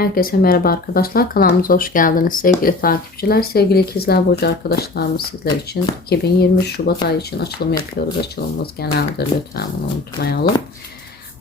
Herkese merhaba arkadaşlar. Kanalımıza hoş geldiniz sevgili takipçiler. Sevgili ikizler burcu arkadaşlarımız sizler için 2020 Şubat ayı için açılım yapıyoruz. Açılımımız geneldir. Lütfen bunu unutmayalım.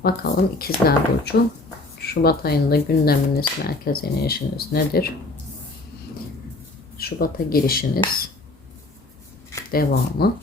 Bakalım ikizler burcu Şubat ayında gündeminiz, merkez enerjiniz nedir? Şubat'a girişiniz, devamı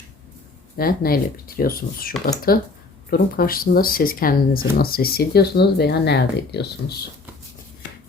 ve neyle bitiriyorsunuz Şubat'ı? Durum karşısında siz kendinizi nasıl hissediyorsunuz veya nerede ediyorsunuz?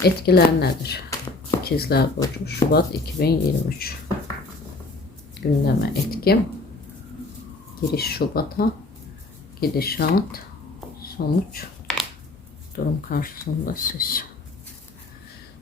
Etkiler nedir? İkizler Burcu Şubat 2023 gündeme etkim giriş Şubat'a gidişat sonuç durum karşısında siz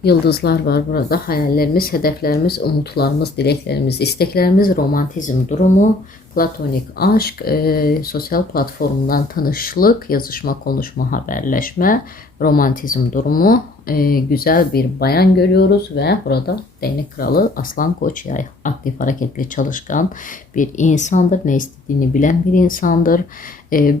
Yıldızlar var burada. Hayallerimiz, hedeflerimiz, umutlarımız, dileklerimiz, isteklerimiz, romantizm durumu, platonik aşk, e, sosyal platformdan tanışlık, yazışma, konuşma, haberleşme, romantizm durumu, e, güzel bir bayan görüyoruz ve burada değnek kralı aslan koç yay aktif hareketli çalışkan bir insandır ne istediğini bilen bir insandır e,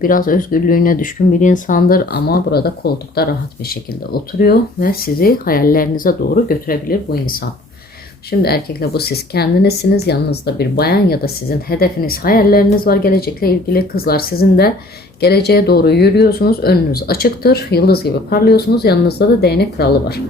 biraz özgürlüğüne düşkün bir insandır ama burada koltukta rahat bir şekilde oturuyor ve sizi hayallerinize doğru götürebilir bu insan. Şimdi erkekle bu siz kendinizsiniz. Yanınızda bir bayan ya da sizin hedefiniz, hayalleriniz var gelecekle ilgili. Kızlar sizin de geleceğe doğru yürüyorsunuz. Önünüz açıktır. Yıldız gibi parlıyorsunuz. Yanınızda da değnek kralı var.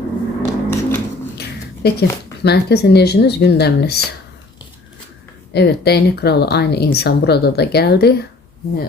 Peki merkez enerjiniz gündeminiz. Evet değnek kralı aynı insan burada da geldi.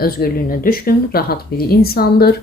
Özgürlüğüne düşkün, rahat bir insandır.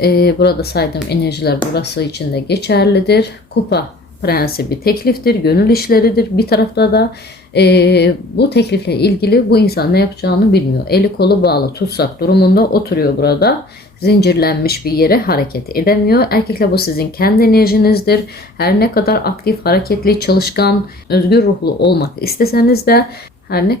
Ee, burada saydığım enerjiler burası için de geçerlidir. Kupa prensibi tekliftir, gönül işleridir. Bir tarafta da e, bu teklifle ilgili bu insan ne yapacağını bilmiyor. Eli kolu bağlı tutsak durumunda oturuyor burada. Zincirlenmiş bir yere hareket edemiyor. Erkekle bu sizin kendi enerjinizdir. Her ne kadar aktif, hareketli, çalışkan, özgür ruhlu olmak isteseniz de her ne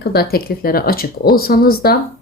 kadar tekliflere açık olsanız da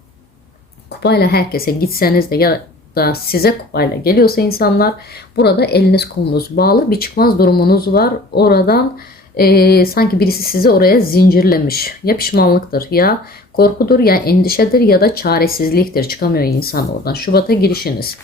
kupayla herkese gitseniz de ya da size kupayla geliyorsa insanlar burada eliniz kolunuz bağlı bir çıkmaz durumunuz var. Oradan e, sanki birisi sizi oraya zincirlemiş. Ya pişmanlıktır ya korkudur ya endişedir ya da çaresizliktir. Çıkamıyor insan oradan. Şubat'a girişiniz.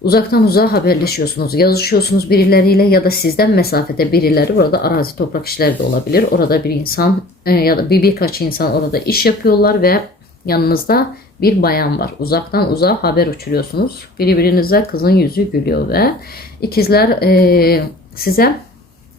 Uzaktan uzağa haberleşiyorsunuz, yazışıyorsunuz birileriyle ya da sizden mesafede birileri burada arazi toprak işleri de olabilir. Orada bir insan e, ya da bir birkaç insan orada iş yapıyorlar ve yanınızda bir bayan var. Uzaktan uzağa haber uçuruyorsunuz. Birbirinize kızın yüzü gülüyor ve ikizler e, size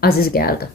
Aziz geldi.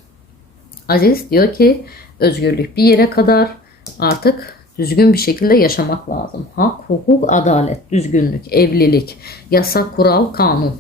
Aziz diyor ki özgürlük bir yere kadar artık düzgün bir şekilde yaşamak lazım. Hak, hukuk, adalet, düzgünlük, evlilik, yasak, kural, kanun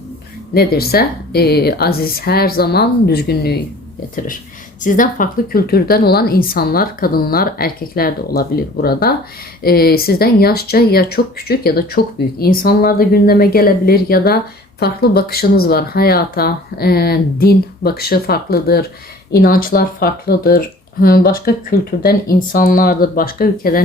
nedirse e, Aziz her zaman düzgünlüğü getirir. Sizden farklı kültürden olan insanlar, kadınlar, erkekler de olabilir burada. Ee, sizden yaşça ya çok küçük ya da çok büyük insanlar da gündeme gelebilir ya da farklı bakışınız var hayata. E, din bakışı farklıdır, inançlar farklıdır, başka kültürden insanlardır, başka ülkeden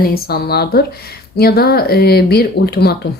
insanlardır ya da e, bir ultimatum.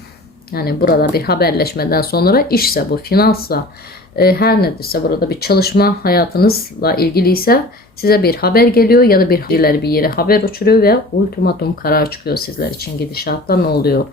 Yani burada bir haberleşmeden sonra işse bu, finanssa, e, her nedirse burada bir çalışma hayatınızla ilgiliyse size bir haber geliyor ya da bir birileri bir yere haber uçuruyor ve ultimatum karar çıkıyor sizler için gidişatta ne oluyor?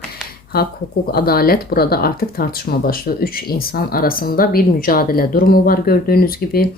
Hak, hukuk, adalet burada artık tartışma başlıyor. Üç insan arasında bir mücadele durumu var gördüğünüz gibi.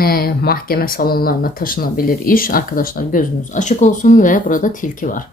E, mahkeme salonlarına taşınabilir iş. Arkadaşlar gözünüz açık olsun ve burada tilki var.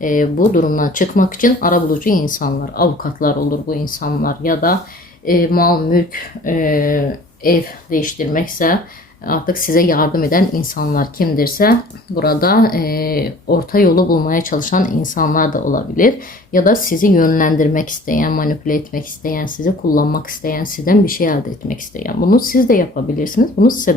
E, bu durumdan çıkmak için arabulucu insanlar, avukatlar olur bu insanlar ya da e, mal, mülk, e, ev değiştirmekse artık size yardım eden insanlar kimdirse burada e, orta yolu bulmaya çalışan insanlar da olabilir. Ya da sizi yönlendirmek isteyen, manipüle etmek isteyen, sizi kullanmak isteyen, sizden bir şey elde etmek isteyen. Bunu siz de yapabilirsiniz. Bunu size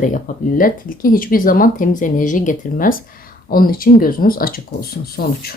de yapabilirler. Tilki hiçbir zaman temiz enerji getirmez. Onun için gözünüz açık olsun. Sonuç.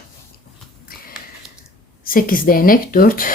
8 değnek, 4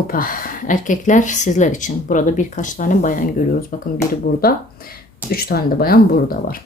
kupa. Erkekler sizler için. Burada birkaç tane bayan görüyoruz. Bakın biri burada. Üç tane de bayan burada var.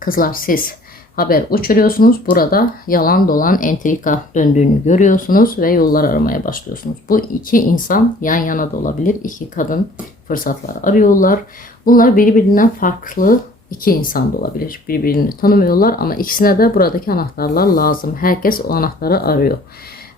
Kızlar siz haber uçuruyorsunuz. Burada yalan dolan entrika döndüğünü görüyorsunuz ve yollar aramaya başlıyorsunuz. Bu iki insan yan yana da olabilir. İki kadın fırsatlar arıyorlar. Bunlar birbirinden farklı iki insan da olabilir. Birbirini tanımıyorlar ama ikisine de buradaki anahtarlar lazım. Herkes o anahtarı arıyor.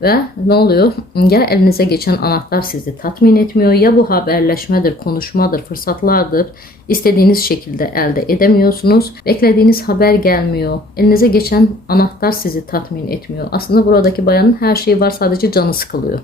Ve ne oluyor? Ya elinize geçen anahtar sizi tatmin etmiyor ya bu haberleşmedir, konuşmadır, fırsatlardır. İstediğiniz şekilde elde edemiyorsunuz. Beklediğiniz haber gelmiyor. Elinize geçen anahtar sizi tatmin etmiyor. Aslında buradaki bayanın her şeyi var sadece canı sıkılıyor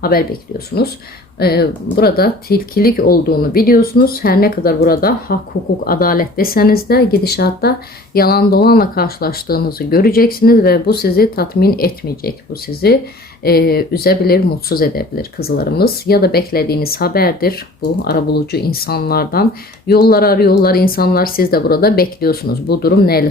haber bekliyorsunuz. Ee, burada tilkilik olduğunu biliyorsunuz. Her ne kadar burada hak, hukuk, adalet deseniz de gidişatta yalan dolanla karşılaştığınızı göreceksiniz ve bu sizi tatmin etmeyecek. Bu sizi e, üzebilir, mutsuz edebilir kızlarımız. Ya da beklediğiniz haberdir bu arabulucu insanlardan. Yollar arıyorlar insanlar siz de burada bekliyorsunuz. Bu durum neyle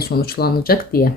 sonuçlanacak diye.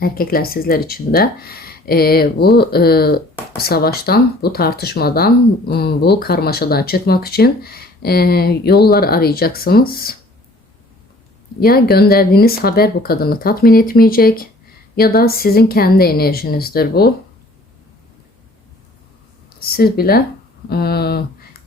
Erkekler sizler için de e, bu e, savaştan, bu tartışmadan, bu karmaşadan çıkmak için e, yollar arayacaksınız. Ya gönderdiğiniz haber bu kadını tatmin etmeyecek ya da sizin kendi enerjinizdir bu. Siz bile e,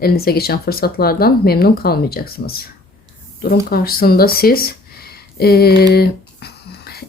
elinize geçen fırsatlardan memnun kalmayacaksınız. Durum karşısında siz e,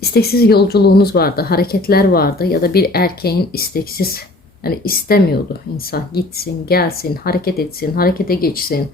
isteksiz yolculuğunuz vardı, hareketler vardı ya da bir erkeğin isteksiz yani istemiyordu insan gitsin, gelsin, hareket etsin, harekete geçsin.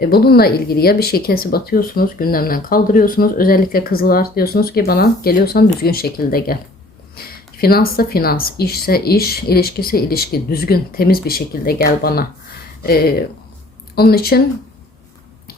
E, bununla ilgili ya bir şey kesip atıyorsunuz, gündemden kaldırıyorsunuz. Özellikle kızlar diyorsunuz ki bana geliyorsan düzgün şekilde gel. Finanssa finans, işse iş, ilişkisi ilişki, düzgün, temiz bir şekilde gel bana. E, onun için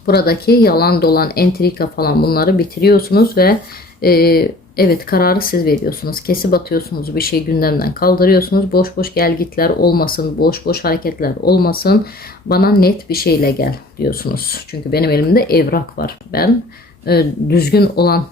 buradaki yalan dolan, entrika falan bunları bitiriyorsunuz ve e, evet kararı siz veriyorsunuz. Kesip atıyorsunuz bir şey gündemden kaldırıyorsunuz. Boş boş gel gitler olmasın, boş boş hareketler olmasın. Bana net bir şeyle gel diyorsunuz. Çünkü benim elimde evrak var. Ben e, düzgün olan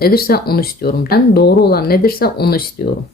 nedirse onu istiyorum. Ben doğru olan nedirse onu istiyorum.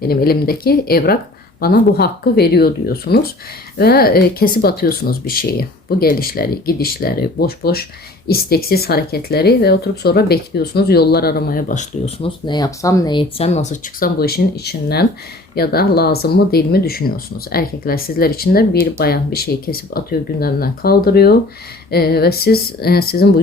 Benim elimdeki evrak bana bu hakkı veriyor diyorsunuz ve e, kesip atıyorsunuz bir şeyi. Bu gelişleri, gidişleri, boş boş isteksiz hareketleri ve oturup sonra bekliyorsunuz. Yollar aramaya başlıyorsunuz. Ne yapsam, ne etsem, nasıl çıksam bu işin içinden ya da lazım mı değil mi düşünüyorsunuz. Erkekler sizler için de bir bayan bir şeyi kesip atıyor, gündemden kaldırıyor E, ve siz e, sizin bu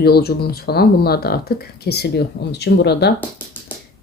yolculuğunuz falan bunlar da artık kesiliyor. Onun için burada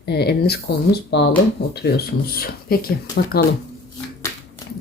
e, eliniz kolunuz bağlı oturuyorsunuz. Peki bakalım.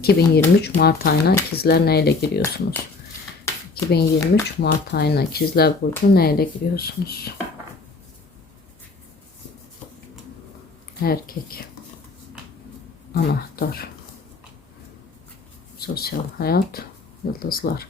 2023 Mart ayına ikizler neyle giriyorsunuz? 2023 Mart ayına ikizler burcu neyle giriyorsunuz? Erkek. Anahtar. Sosyal hayat. Yıldızlar.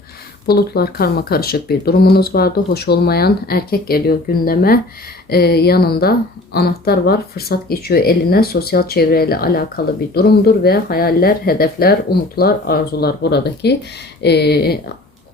Bulutlar karma karışık bir durumunuz vardı. Hoş olmayan erkek geliyor gündeme. Ee, yanında anahtar var. Fırsat geçiyor eline. Sosyal çevreyle alakalı bir durumdur ve hayaller, hedefler, umutlar, arzular buradaki e,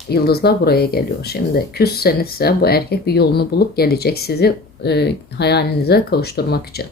yıldızlar buraya geliyor. Şimdi küssenizse bu erkek bir yolunu bulup gelecek sizi e, hayalinize kavuşturmak için.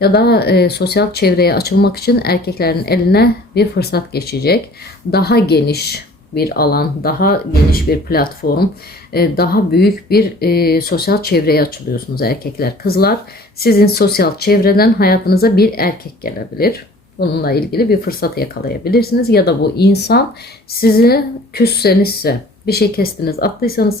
Ya da e, sosyal çevreye açılmak için erkeklerin eline bir fırsat geçecek. Daha geniş bir alan, daha geniş bir platform, e, daha büyük bir e, sosyal çevreye açılıyorsunuz erkekler. Kızlar sizin sosyal çevreden hayatınıza bir erkek gelebilir. Bununla ilgili bir fırsat yakalayabilirsiniz ya da bu insan sizi küssenizse bir şey kestiniz attıysanız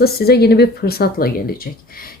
da size yeni bir fırsatla gelecek.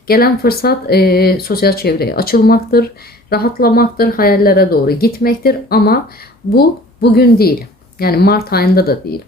Gelen fırsat e, sosyal çevreye açılmaktır, rahatlamaktır, hayallere doğru gitmektir ama bu bugün değil. Yani Mart ayında da değil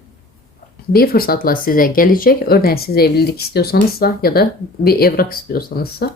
bir fırsatla size gelecek. Örneğin siz evlilik istiyorsanızsa ya da bir evrak istiyorsanızsa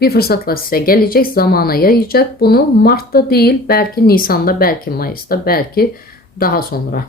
bir fırsatla size gelecek, zamana yayacak. Bunu Mart'ta değil, belki Nisan'da, belki Mayıs'ta, belki daha sonra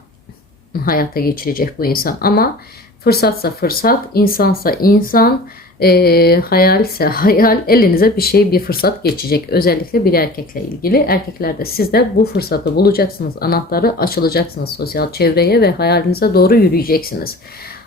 hayata geçirecek bu insan. Ama fırsatsa fırsat, insansa insan, e, hayalse hayal elinize bir şey bir fırsat geçecek. Özellikle bir erkekle ilgili. Erkeklerde siz de bu fırsatı bulacaksınız. Anahtarı açılacaksınız sosyal çevreye ve hayalinize doğru yürüyeceksiniz.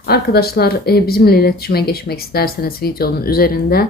Arkadaşlar e, bizimle iletişime geçmek isterseniz videonun üzerinde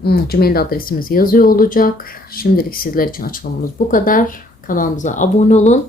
hmm, Gmail adresimiz yazıyor olacak. Şimdilik sizler için açıklamamız bu kadar. Kanalımıza abone olun.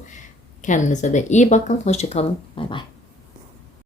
Kendinize de iyi bakın. Hoşçakalın. Bay bay.